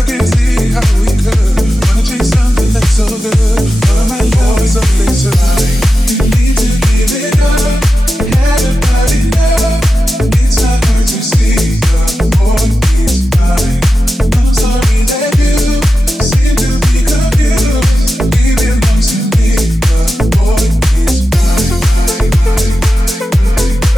I can tell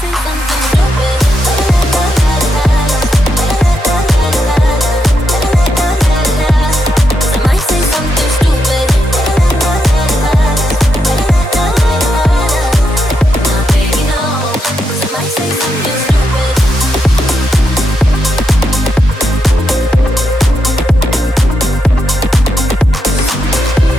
say something stupid.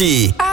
Party.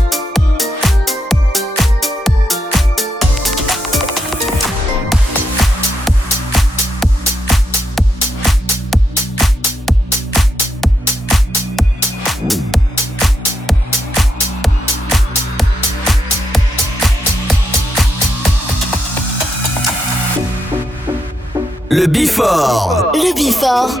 Before. Le Before.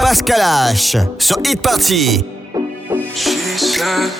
Pascal H. Sur Hit Party. She said,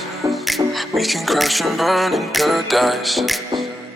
we can crash and burn in paradise.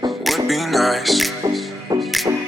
Would be nice.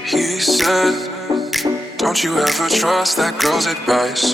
He said, don't you ever trust that girl's advice.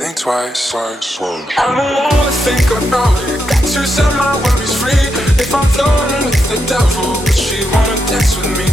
Think twice. twice, twice. I don't wanna think about it to set my worries free. If I'm floating with the devil, would she wanna dance with me?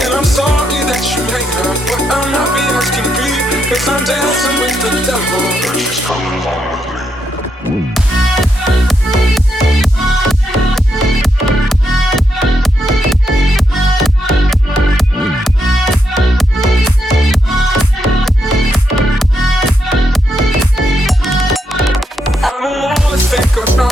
And I'm sorry that you hate her, but I'm happy as can be. Cause I'm dancing with the devil. She's coming with me.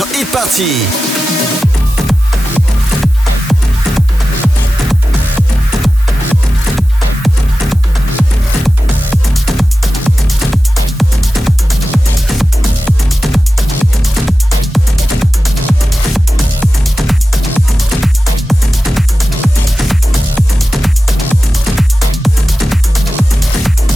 Sur Hit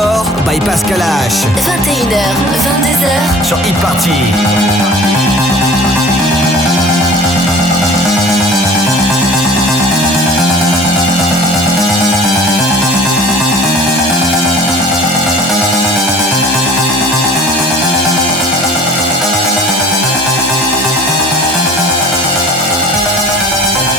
Before by Pascal H. 21h, 22h. Sur Hit Party.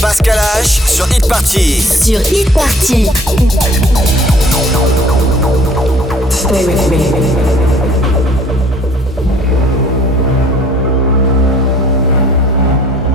Pascal H sur Hit Party. Sur Hit Party. Stay with me.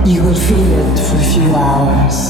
You will feel it for a few hours.